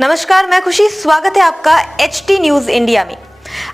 नमस्कार मैं खुशी। स्वागत है आपका एच टी न्यूज इंडिया में।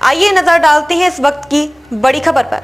आइए नजर डालते हैं इस वक्त की बड़ी खबर पर।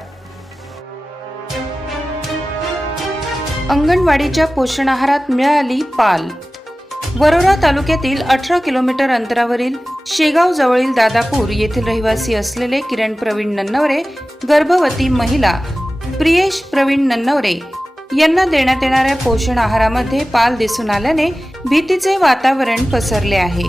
अंगणवाडीच्या पोषण आहारात मिळाली पाल। वरोरा तालुक्यातील अठरा किलोमीटर अंतरावरील शेगाव जवळील दादापूर येथील रहिवासी असलेले किरण प्रवीण नन्नवरे गर्भवती महिला प्रियेश प्रवीण नन्नवरे यांना देण्यात येणाऱ्या पोषण आहारामध्ये पाल दिसून आल्याने भीतीचे वातावरण पसरले आहे.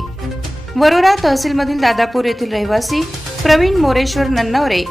वरोरा तहसीलमधील दादापूर येथील रहिवासी प्रवीण मोरेश्वर नन्नवरे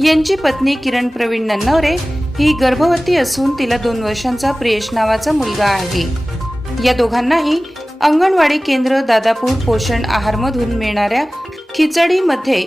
यांची पत्नी किरण प्रवीण नन्नवरे ही गर्भवती असून तिला दोन वर्षांचा प्रियेश नावाचा मुलगा आहे. या दोघांनाही अंगणवाडी केंद्र दादापूर पोषण आहारमधून मिळणाऱ्या खिचडीमध्ये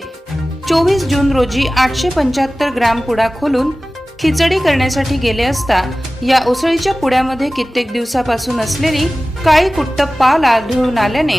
चोवीस जून रोजी आठशे पंच्याहत्तर ग्राम पुडा खोलून खिचडी करण्यासाठी गेले असता या उसळीच्या पुड्यामध्ये कित्येक दिवसापासून असलेली काळी कुट्ट आढळून आल्याने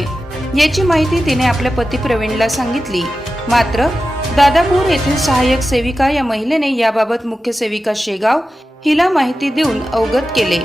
याची माहिती तिने आपल्या पती प्रवीणला सांगितली. मात्र दादापूर येथील सहाय्यक सेविका या महिलेने याबाबत मुख्य सेविका शेगाव हिला माहिती देऊन अवगत केले.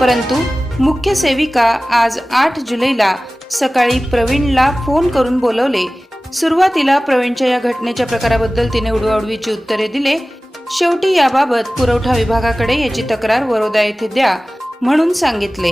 परंतु मुख्य सेविका आज आठ जुलैला सकाळी प्रवीणला फोन करून बोलवले. सुरुवातीला प्रवीणच्या या घटनेच्या प्रकाराबद्दल तिने उडवाउडवीची उत्तरे दिले. शेवटी याबाबत पुरवठा विभागाकडे याची तक्रार वरोदा येथे द्या म्हणून सांगितले.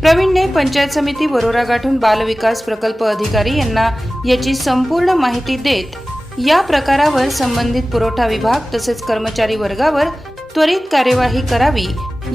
प्रवीणने पंचायत समिती वरोरा गाठून बालविकास प्रकल्प अधिकारी यांना याची संपूर्ण माहिती देत या प्रकारावर संबंधित पुरवठा विभाग तसेच कर्मचारी वर्गावर त्वरित कार्यवाही करावी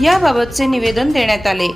याबाबतचे निवेदन देण्यात आले.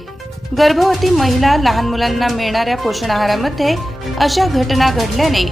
गर्भवती महिला लहान मुलांना मिळणाऱ्या पोषण आहारामध्ये अशा घटना घडल्याने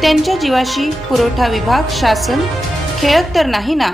त्यांच्या जीवाशी पुरवठा विभाग शासन खेळत तर नाही ना?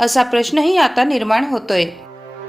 असा प्रश्नही आता निर्माण होतोय.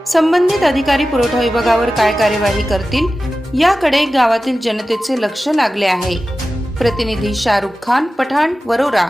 संबंधित अधिकारी पुरवठा विभागावर काय कार्यवाही करतील याकडे गावातील जनतेचे लक्ष लागले आहे. प्रतिनिधी शाहरुख खान पठाण वरोरा.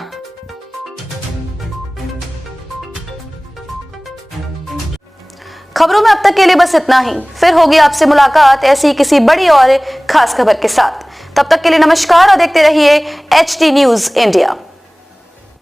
खबरों में अब तक के लिए बस इतना ही। फिर होगी आपसे मुलाकात ऐसी किसी बड़ी और खास खबर के साथ। तब तक के लिए नमस्कार और देखते रहिए एच टी न्यूज इंडिया